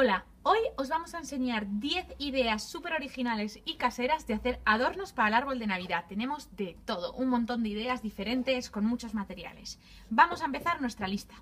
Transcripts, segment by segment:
Hola, hoy os vamos a enseñar 10 ideas súper originales y caseras de hacer adornos para el árbol de Navidad. Tenemos de todo, un montón de ideas diferentes con muchos materiales. Vamos a empezar nuestra lista.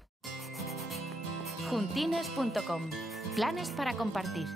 Juntines.com. Planes para compartir.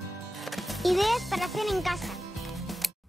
Ideas para hacer en casa.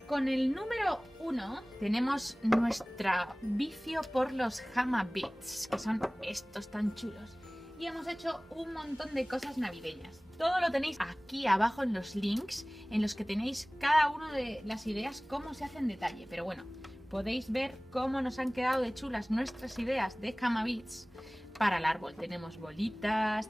Con el número 1 tenemos nuestra vicio por los Hama Bits, que son estos tan chulos. Y hemos hecho un montón de cosas navideñas. Todo lo tenéis aquí abajo en los links, en los que tenéis cada una de las ideas, cómo se hace en detalle. Pero bueno, podéis ver cómo nos han quedado de chulas nuestras ideas de Hama Bits para el árbol. Tenemos bolitas,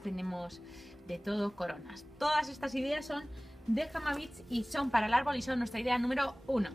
tenemos de todo, coronas. Todas estas ideas son de Hamabits y son para el árbol y son nuestra idea número uno.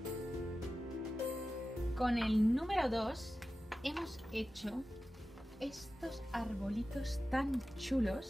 Con el número 2 hemos hecho estos arbolitos tan chulos.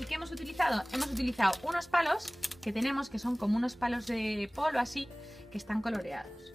¿Y qué hemos utilizado? Hemos utilizado unos palos que tenemos que son como unos palos de polo así que están coloreados.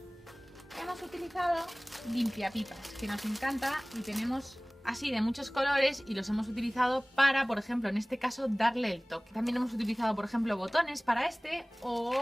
Hemos utilizado limpiapipas que nos encanta y tenemos así de muchos colores y los hemos utilizado para, por ejemplo, en este caso, darle el toque. También hemos utilizado, por ejemplo, botones para este o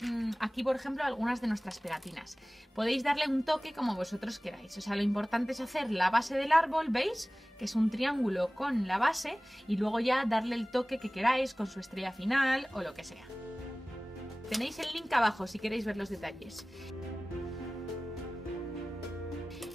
mmm, aquí, por ejemplo, algunas de nuestras pegatinas. Podéis darle un toque como vosotros queráis. O sea, lo importante es hacer la base del árbol, ¿veis? Que es un triángulo con la base y luego ya darle el toque que queráis con su estrella final o lo que sea. Tenéis el link abajo si queréis ver los detalles.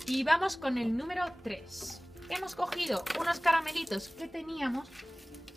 Y vamos con el número 3 hemos cogido unos caramelitos que teníamos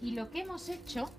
y lo que hemos hecho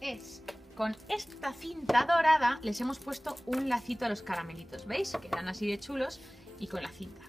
es con esta cinta dorada les hemos puesto un lacito a los caramelitos, ¿veis? Quedan así de chulos y con la cinta.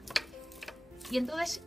Y entonces,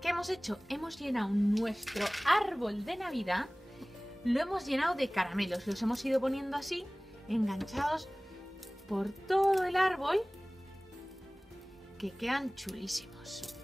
¿qué hemos hecho? Hemos llenado nuestro árbol de Navidad, lo hemos llenado de caramelos, los hemos ido poniendo así, enganchados por todo el árbol, que quedan chulísimos.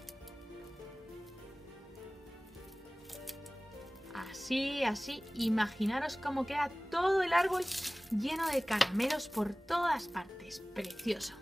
Así, así, imaginaros cómo queda todo el árbol lleno de caramelos por todas partes. Precioso.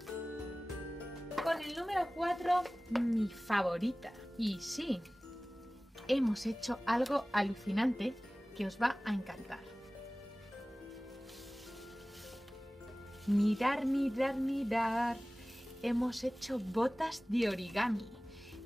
Con el número 4, mi favorita. Y sí, hemos hecho algo alucinante que os va a encantar. Mirar, mirar, mirar. Hemos hecho botas de origami.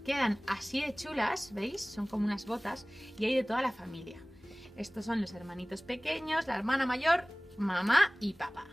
Quedan así de chulas, ¿veis? Son como unas botas y hay de toda la familia. Estos son los hermanitos pequeños, la hermana mayor, mamá y papá.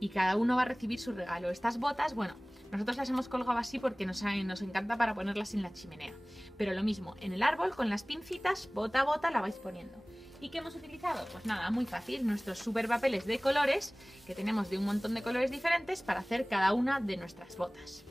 Y cada uno va a recibir su regalo. Estas botas, bueno, nosotros las hemos colgado así porque nos, encanta para ponerlas en la chimenea. Pero lo mismo, en el árbol con las pincitas, bota a bota la vais poniendo. ¿Y qué hemos utilizado? Pues nada, muy fácil, nuestros super papeles de colores, que tenemos de un montón de colores diferentes para hacer cada una de nuestras botas.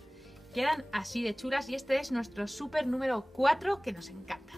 Quedan así de chulas y este es nuestro super número 4 que nos encanta.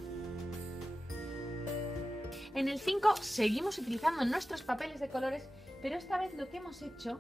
En el 5 seguimos utilizando nuestros papeles de colores, pero esta vez lo que hemos hecho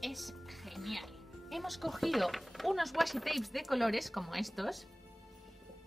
es genial. Hemos cogido unos washi tapes de colores como estos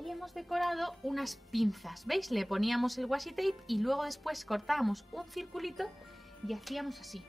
y hemos decorado unas pinzas. ¿Veis? Le poníamos el washi tape y luego después cortábamos un circulito y hacíamos así.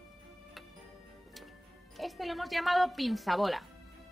Este lo hemos llamado pinzabola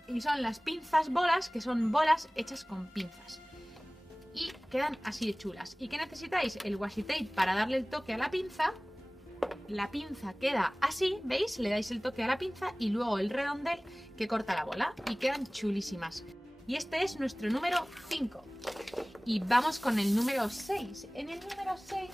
y son las pinzas bolas, que son bolas hechas con pinzas. Y quedan así de chulas. ¿Y qué necesitáis? El washi tape para darle el toque a la pinza. La pinza queda así, ¿veis? Le dais el toque a la pinza y luego el redondel que corta la bola. Y quedan chulísimas. Y este es nuestro número 5. Y vamos con el número 6. En el número 6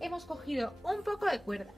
hemos cogido un poco de cuerda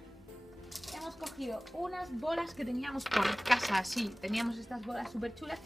cogido unas bolas que teníamos por casa, así, teníamos estas bolas súper chulas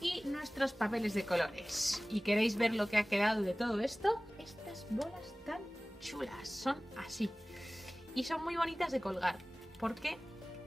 y nuestros papeles de colores. ¿Y queréis ver lo que ha quedado de todo esto? Estas bolas tan chulas, son así. Y son muy bonitas de colgar, porque,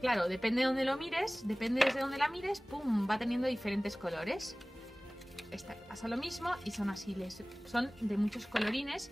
claro, depende de dónde lo mires, depende desde dónde la mires, pum, va teniendo diferentes colores. Esta pasa lo mismo y son así, son de muchos colorines.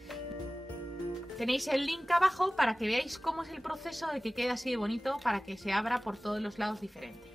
Tenéis el link abajo para que veáis cómo es el proceso de que quede así de bonito para que se abra por todos los lados diferente.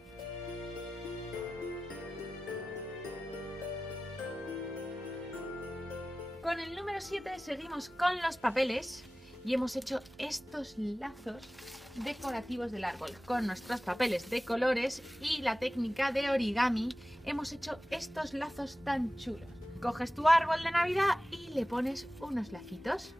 Con el número 7 seguimos con los papeles y hemos hecho estos lazos decorativos del árbol. Con nuestros papeles de colores y la técnica de origami hemos hecho estos lazos tan chulos. Coges tu árbol de Navidad y le pones unos lacitos.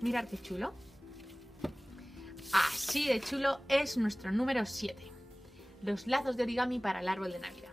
Mirad qué chulo. Así de chulo es nuestro número 7. Los lazos de origami para el árbol de Navidad.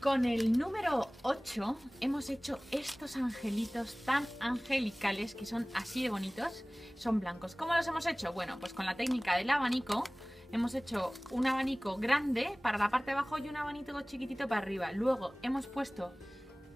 Con el número 8 hemos hecho estos angelitos tan angelicales que son así de bonitos. Son blancos. ¿Cómo los hemos hecho? Bueno, pues con la técnica del abanico hemos hecho un abanico grande para la parte de abajo y un abanico chiquitito para arriba. Luego hemos puesto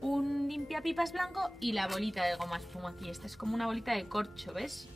un limpiapipas blanco y la bolita de goma espuma aquí. Esta es como una bolita de corcho, ¿ves?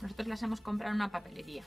Nosotros las hemos comprado en una papelería.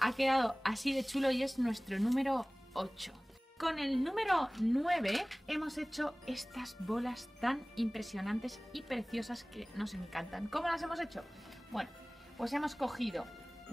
Ha quedado así de chulo y es nuestro número 8. Con el número 9 hemos hecho estas bolas tan impresionantes y preciosas que nos encantan. ¿Cómo las hemos hecho? Bueno, pues hemos cogido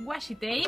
washi tape,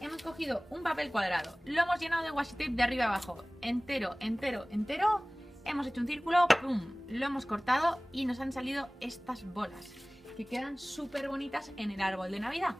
hemos cogido un papel cuadrado, lo hemos llenado de washi tape de arriba abajo, entero, entero, entero, hemos hecho un círculo, pum, lo hemos cortado y nos han salido estas bolas que quedan súper bonitas en el árbol de Navidad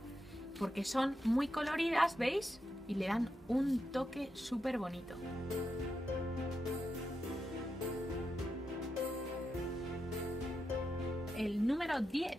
porque son muy coloridas, ¿veis? y le dan un toque súper bonito. El número 10.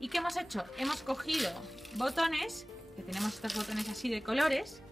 ¿Y qué hemos hecho? Hemos cogido botones, que tenemos estos botones así de colores.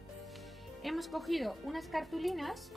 Hemos cogido unas cartulinas.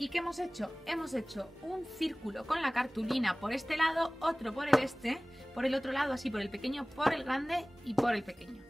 ¿Y qué hemos hecho? Hemos hecho un círculo con la cartulina por este lado, otro por el este por el otro lado, así por el pequeño, por el grande y por el pequeño.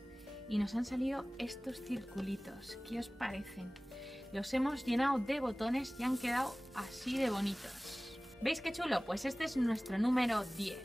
Y nos han salido estos circulitos. ¿Qué os parecen? Los hemos llenado de botones y han quedado así de bonitos. ¿Veis qué chulo? Pues este es nuestro número 10.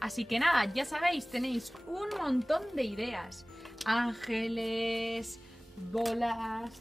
Así que nada, ya sabéis, tenéis un montón de ideas. Ángeles, bolas,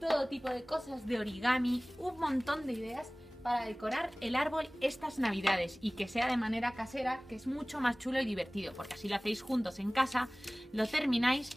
todo tipo de cosas de origami, un montón de ideas para decorar el árbol estas navidades y que sea de manera casera, que es mucho más chulo y divertido, porque así lo hacéis juntos en casa, lo termináis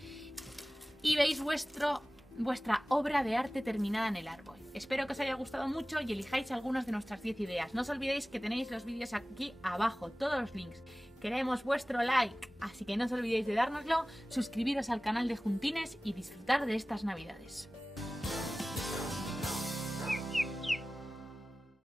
y veis vuestro, vuestra obra de arte terminada en el árbol. Espero que os haya gustado mucho y elijáis algunas de nuestras 10 ideas. No os olvidéis que tenéis los vídeos aquí abajo, todos los links. Queremos vuestro like, así que no os olvidéis de dárnoslo, suscribiros al canal de Juntines y disfrutar de estas navidades.